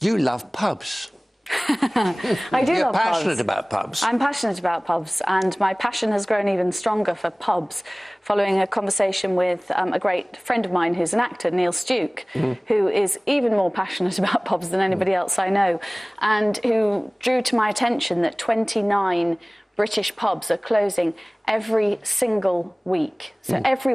you love pubs. I do You're love passionate pubs. about pubs. I'm passionate about pubs, and my passion has grown even stronger for pubs following a conversation with um, a great friend of mine who's an actor, Neil Stuke, who is even more passionate about pubs than anybody else I know, and who drew to my attention that 29 British pubs are closing every single week. So every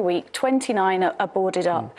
week, 29 are, are boarded up.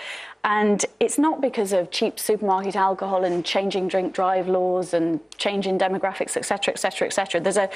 And it's not because of cheap supermarket alcohol and changing drink drive laws and changing demographics, etc., etc., etc. There's a,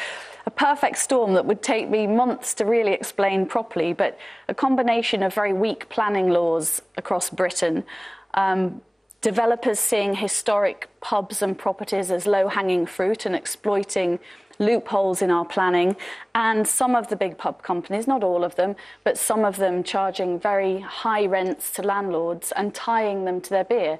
a perfect storm that would take me months to really explain properly, but a combination of very weak planning laws across Britain. Um, developers seeing historic pubs and properties as low hanging fruit and exploiting loopholes in our planning, and some of the big pub companies, not all of them, but some of them charging very high rents to landlords and tying them to their beer,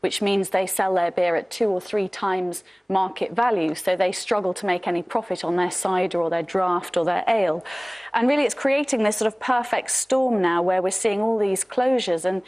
which means they sell their beer at two or three times market value, so they struggle to make any profit on their cider or their draft or their ale. And really, it's creating this sort of perfect storm now where we're seeing all these closures, and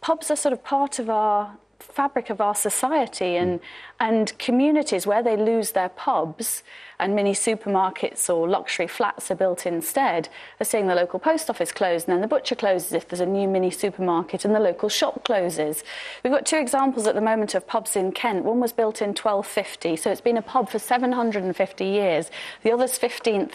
pubs are sort of part of our fabric of our society and and communities where they lose their pubs and mini supermarkets or luxury flats are built instead are seeing the local post office closed and then the butcher closes if there's a new mini supermarket and the local shop closes. We've got two examples at the moment of pubs in Kent. One was built in 1250, so it's been a pub for 750 years. The other's 15th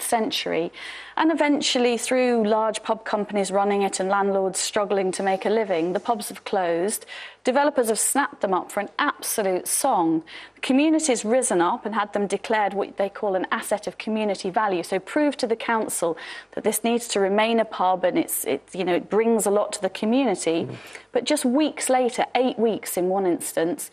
century. And eventually, through large pub companies running it and landlords struggling to make a living, the pubs have closed. Developers have snapped them up for an absolute song. The community's risen up and had them declared what they call an asset of community value. So prove to the council that this needs to remain a pub and it's, it, you know, it brings a lot to the community. But just weeks later, eight weeks in one instance,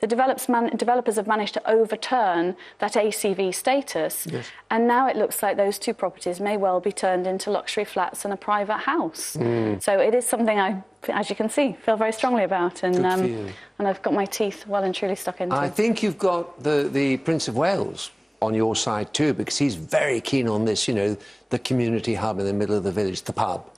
the man- developers have managed to overturn that ACV status. And now it looks like those two properties may well be turned into luxury flats and a private house. Hmm. So it is something I, as you can see, feel very strongly about. And, um, and I've got my teeth well and truly stuck into. I think you've got the, the Prince of Wales on your side too, because he's very keen on this, you know, the community hub in the middle of the village, the pub.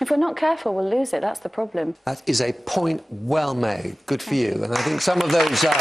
If we're not careful, we'll lose it. That's the problem. That is a point well made. Good for you. And I think some of those uh,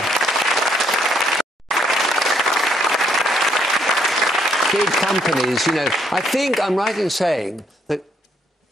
big companies, you know, I think I'm right in saying that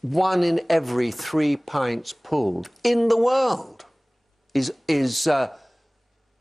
one in every three pints pulled in the world is, is uh,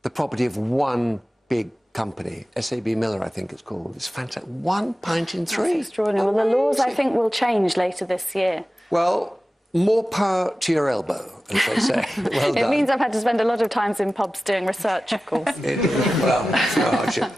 the property of one big company. SAB Miller, I think it's called. It's fantastic. One pint in three. That's extraordinary. Well, the laws, I think, will change later this year. Well, more power to your elbow, as they say. well It means I've had to spend a lot of times in pubs doing research, of course. It- well, it's no hardship.